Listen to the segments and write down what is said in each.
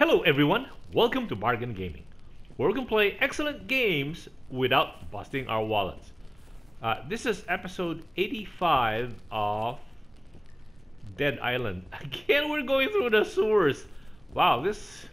Hello everyone, welcome to Bargain Gaming, where we can play excellent games without busting our wallets. Uh, this is episode 85 of Dead Island. Again, we're going through the sewers. Wow, this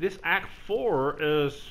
this Act 4 is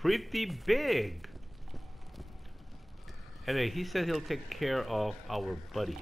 pretty big. Anyway, he said he'll take care of our buddies.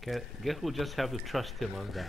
Okay, guess we'll just have to trust him on that.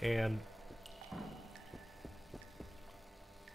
And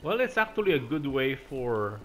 well, it's actually a good way for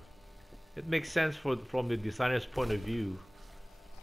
it makes sense for from the designer's point of view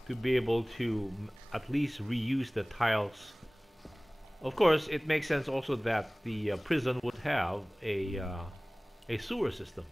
to be able to at least reuse the tiles. Of course, it makes sense also that the uh, prison would have a uh, a sewer system.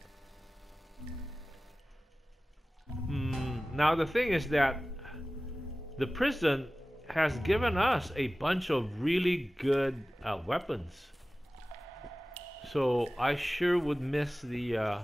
Mm, now the thing is that the prison has given us a bunch of really good uh, weapons. So I sure would miss the uh,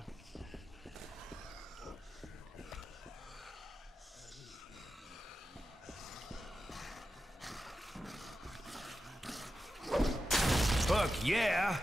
Fuck yeah!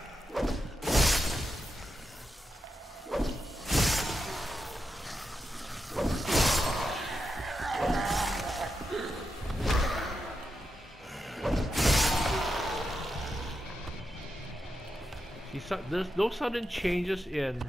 Those sudden changes in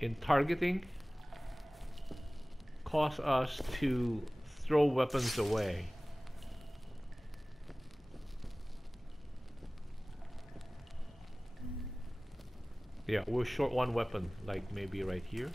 in targeting cause us to throw weapons away. Yeah, we're short one weapon, like maybe right here.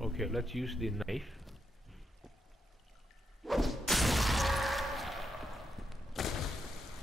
Okay, let's use the knife.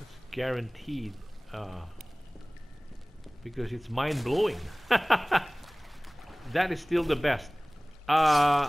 It's guaranteed uh, because it's mind blowing. that is still the best. Uh,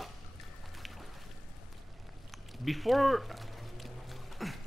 before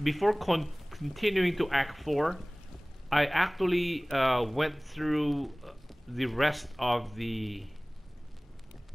before con continuing to Act 4, I actually uh, went through the rest of the.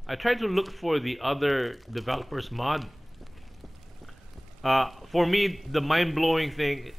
I tried to look for the other developers mod. Uh, for me, the mind-blowing thing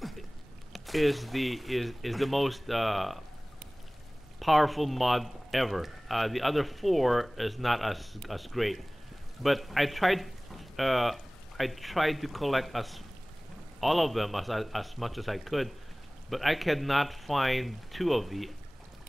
is the is is the most uh, powerful mod ever. Uh, the other four is not as as great, but I tried uh, I tried to collect as all of them as as much as I could, but I cannot find two of the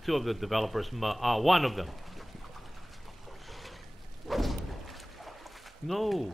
two of the developers. Uh, one of them. No.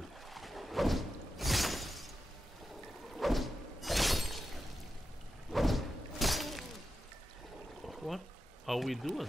What are we doing?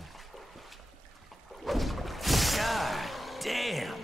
God damn!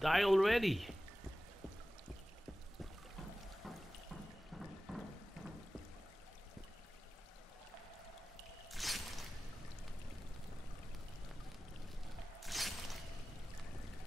Die already.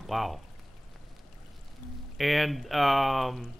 Wow. And um,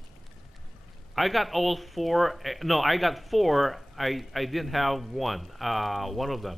I got all four. eh, No, I got four. I I didn't have one. Uh, one of them.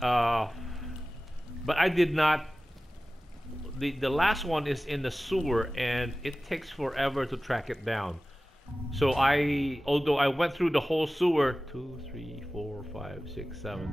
Uh, but I did not the the last one is in the sewer and it takes forever to track it down so i although i went through the whole sewer two three four five six seven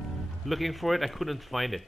looking for it i couldn't find it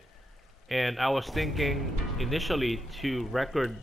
and i was thinking initially to record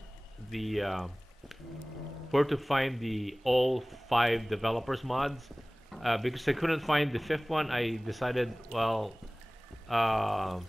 the uh, where to find the all five developers mods uh, because i couldn't find the fifth one i decided well uh,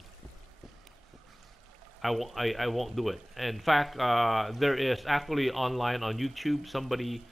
I won't, I, I won't do it. In fact, uh, there is actually online on YouTube, somebody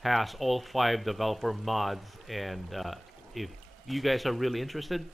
has all five developer mods, and uh, if you guys are really interested,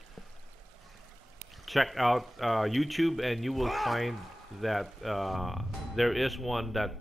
check out uh, YouTube and you will find that uh, there is one that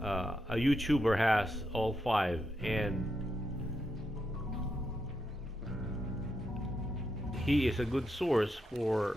a YouTuber has all five, and he is a good source for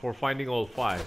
for finding all five.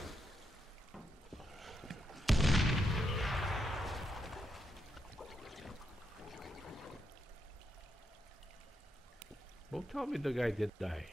Don't tell me the guy did die.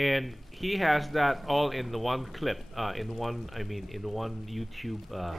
And he has that all in the one clip, uh, in one, I mean, in one YouTube. Uh,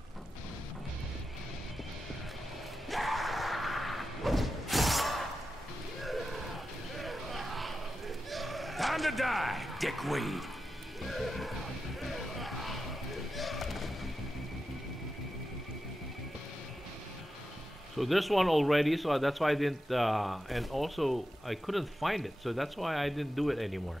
So there's one already, so that's why I didn't, uh, and also I couldn't find it, so that's why I didn't do it anymore.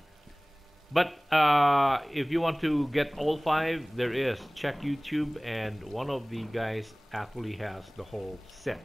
But uh, if you want to get all five, there is. Check YouTube, and one of the guys actually has the whole set,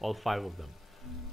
all five of them.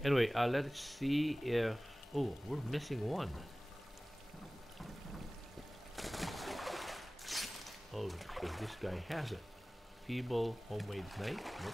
Anyway, uh, let's see if. Oh, we're missing one. Oh, okay, this guy has it. Feeble homemade knife. Nope.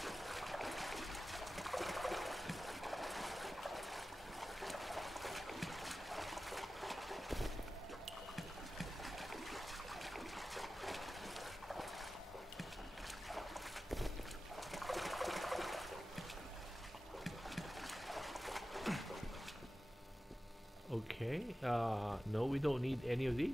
Okay, uh, no, we don't need any of these.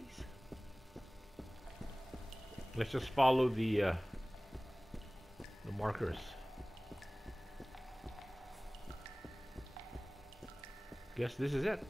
Let's just follow the uh, the markers. Guess this is it.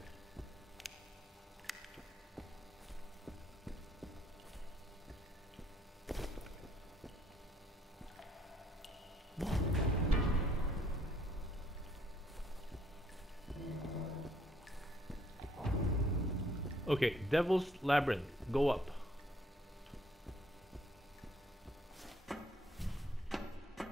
Okay, Devil's Labyrinth. Go up.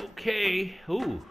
Okay. Ooh.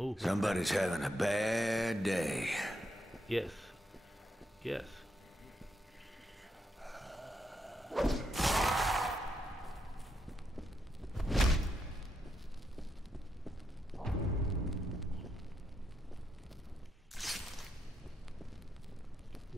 Ooh. Somebody's having a bad day. Yes. Yes.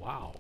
Wow.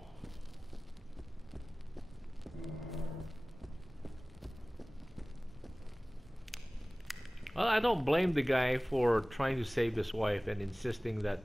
Well, I don't blame the guy for trying to save his wife and insisting that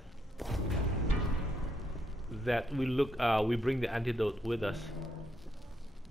that we look uh, we bring the antidote with us.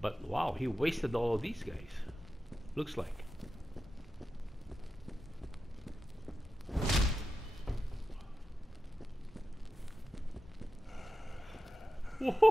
But wow, he wasted all of these guys. Looks like.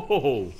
Whoa!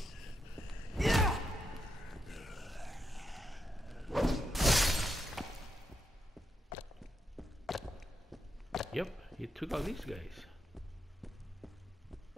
Yep, he took out these guys.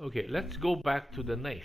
Okay, let's go back to the knife.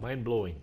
Mind blowing.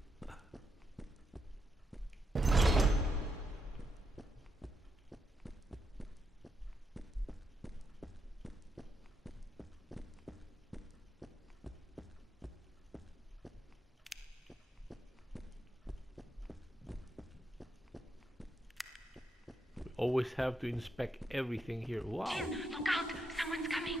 We always have to inspect everything here. Wow. Jim, look out! Someone's coming!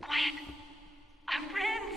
Quiet! Our friends!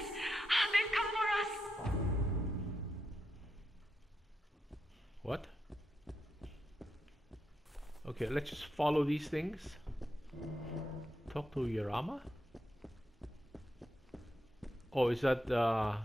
Ah, they've come for us! What? Okay, let's just follow these things. Talk to Yerema? Oh, is that the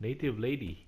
native lady?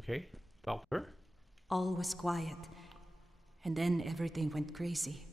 Okay, talk to her. All was quiet. And then everything went crazy.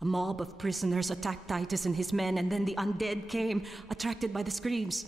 A mob of prisoners attacked Titus and his men, and then the undead came, attracted by the screams.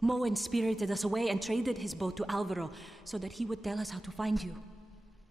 Moen spirited us away and traded his boat to Alvaro so that he would tell us how to find you.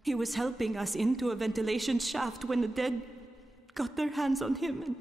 He was helping us into a ventilation shaft when the dead got their hands on him and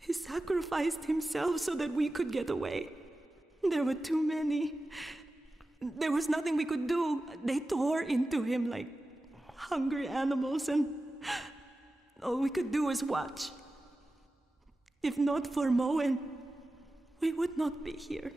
he sacrificed himself so that we could get away. There were too many. There was nothing we could do. They tore into him like hungry animals, and all we could do was watch. If not for Moen, we would not be here.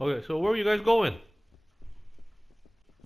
Okay, so where are you guys going?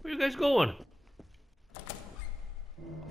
Where are you guys going?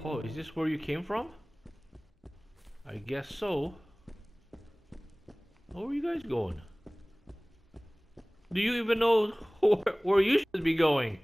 Oh, is this where you came from? I guess so. Where are you guys going? Do you even know where, where you should be going?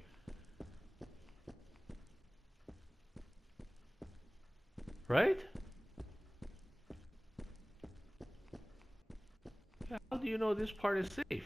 Right? How do you know this part is safe? Yeah,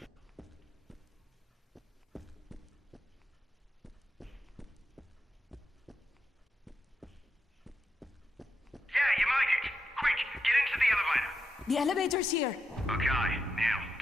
you made it. Quick, get into the elevator. The elevator's here. Okay, now,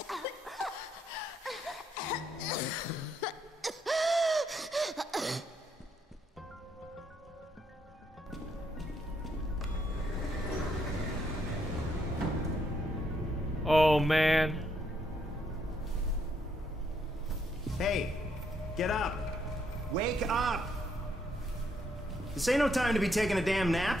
time to be taking a damn nap.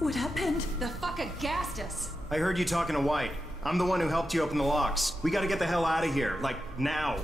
What happened? The fucker gassed us. I heard you talking to White. I'm the one who helped you open the locks. We gotta get the hell out of here, like now.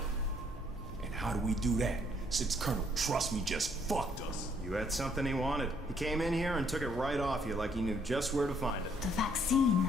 And how do we do that? Since Colonel Trust Me just fucked us. You had something he wanted. He came in here and took it right off you like he knew just where to find it. The vaccine.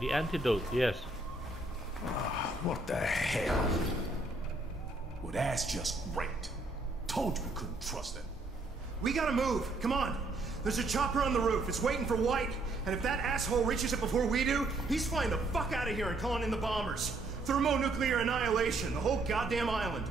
The antidote, yes. Ah, what the hell? Well, that's just great. Told you we couldn't trust him. We gotta move. Come on. There's a chopper on the roof. It's waiting for White. And if that asshole reaches it before we do, he's flying the fuck out of here and calling in the bombers. Thermonuclear annihilation, the whole goddamn island.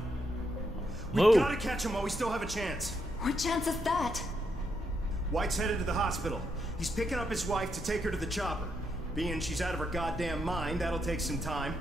We Move. gotta catch him while we still have a chance. What chance is that? White's headed to the hospital. He's picking up his wife to take her to the chopper. Being she's out of her goddamn mind, that'll take some time.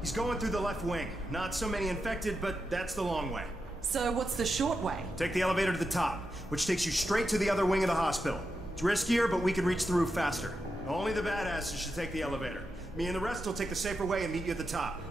He's going through the left wing. Not so many infected, but that's the long way. So what's the short way? Take the elevator to the top, which takes you straight to the other wing of the hospital. It's riskier, but we can reach the roof faster. Only the badasses should take the elevator. Me and the rest will take the safer way and meet you at the top.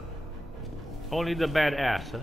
Only the badass, huh?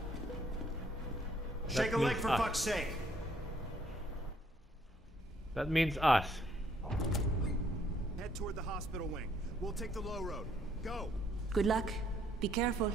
Shake a leg for us. fuck's sake. That means us. Head toward the hospital wing. We'll take the low road. Go. Good luck. Be careful.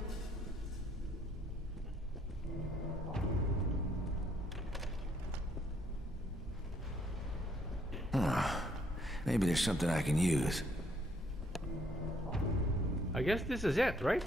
Maybe there's something I can use. I guess this is it, right?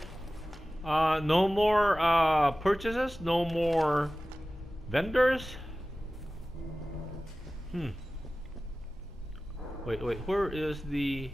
Uh, no more uh, purchases, no more vendors. Hmm. Wait, wait, where is the...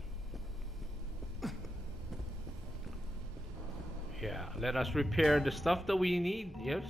Yeah, let us repair the stuff that we need, yes.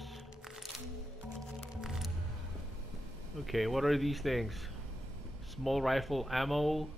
Okay, what are these things? Small rifle ammo,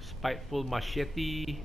spiteful machete.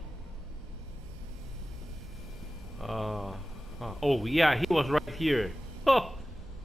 Uh, huh. oh yeah, he was right here. Oh,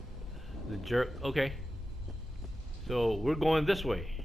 the jerk. Okay, so we're going this way.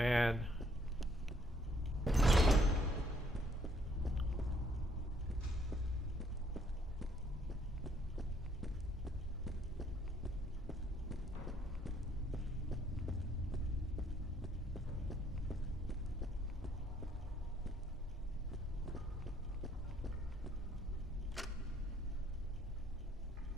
Man.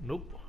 Nope.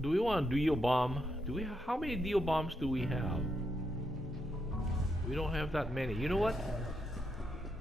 Do we want a Deo bomb? Do we? How many Deo bombs do we have? We don't have that many. You know what?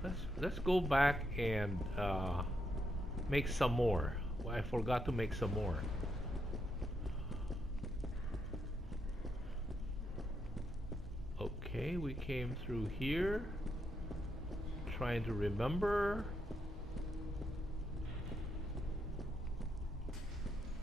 Let's let's go back and uh, make some more. Well, I forgot to make some more. Okay, we came through here. Trying to remember.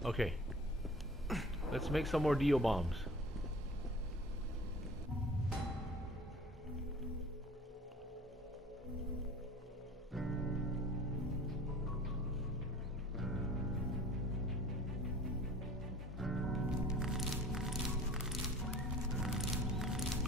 Okay. Let's make some more Deo bombs.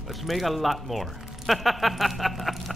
Let's make a lot more.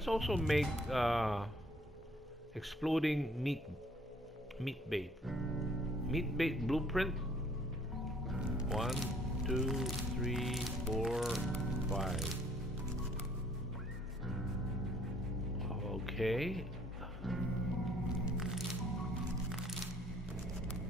let's also make uh, exploding meat meat bait. Meat bait blueprint. One two three four five. Okay.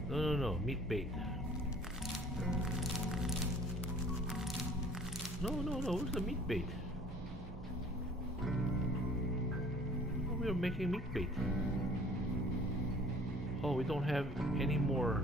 No no no meat bait. No no no where's the meat bait we are making meat bait Oh, we don't have any more.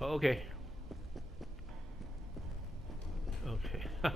Oh, okay. Okay.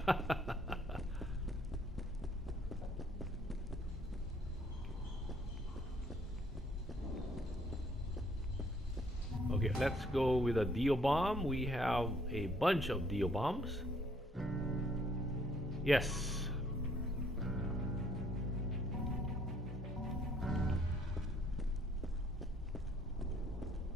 okay, let's go with a Deo bomb. We have a bunch of Deo bombs. Yes.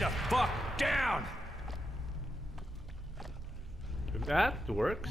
The fuck down! That works.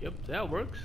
Yep, that works.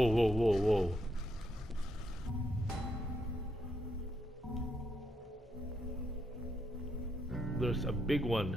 Whoa, whoa, whoa, whoa. There's a big one.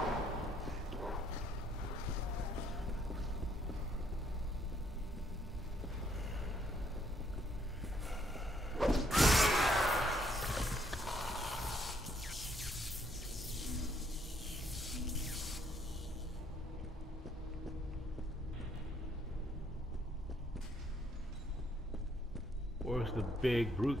Where's the big brute?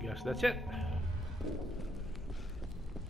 Guess that's it. I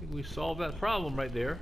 think we solved that problem right there.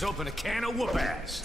is open a can of whoop ass.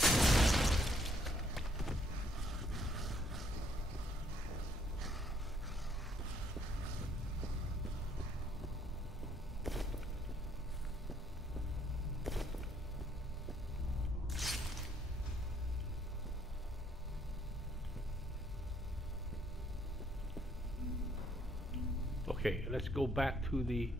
Okay, let's go back to the...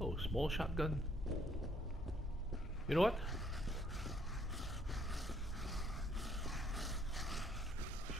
Oh, small shotgun. You know what?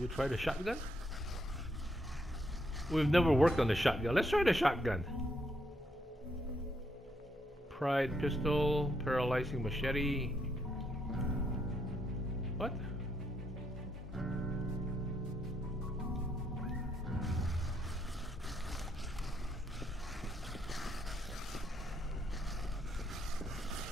We try the shotgun? We've never worked on the shotgun. Let's try the shotgun. Pride pistol, paralyzing machete.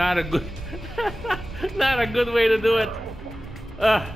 Not a good, not a good way to do it. Uh.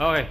Okay.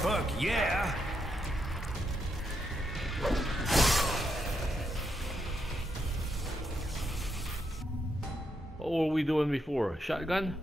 Fuck yeah! What were we doing before? Shotgun?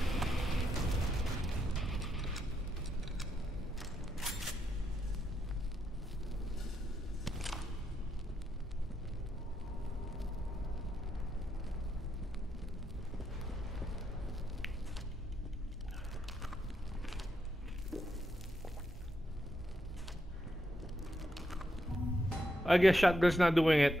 I guess shotgun's not doing it.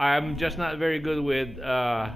I'm just not very good with uh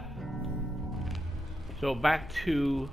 so back to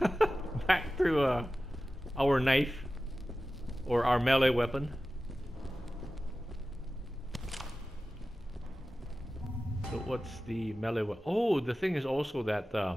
back to uh our knife or our melee weapon. So what's the melee weapon? Oh, the thing is also that uh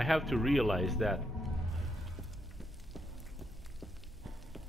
I have to realize that.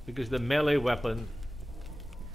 Because the melee weapon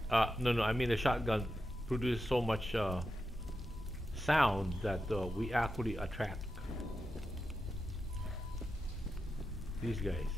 uh, no no I mean the shotgun produces so much uh, sound that uh, we actually attract these guys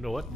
You know what?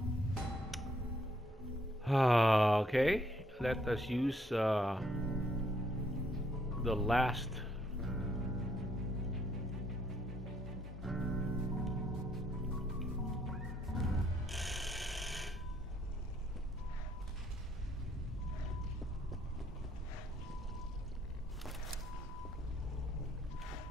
Ah, okay, let us use uh, the last.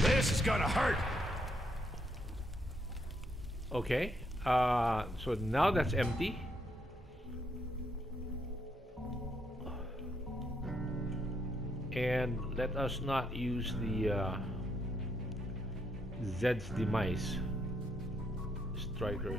This is gonna hurt! Okay, uh, so now that's empty. And let us not use the uh, Zed's demise. Striker.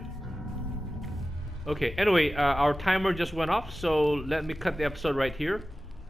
Okay, anyway, uh, our timer just went off, so let me cut the episode right here.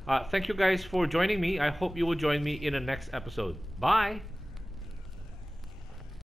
Uh, thank you guys for joining me. I hope you will join me in the next episode. Bye!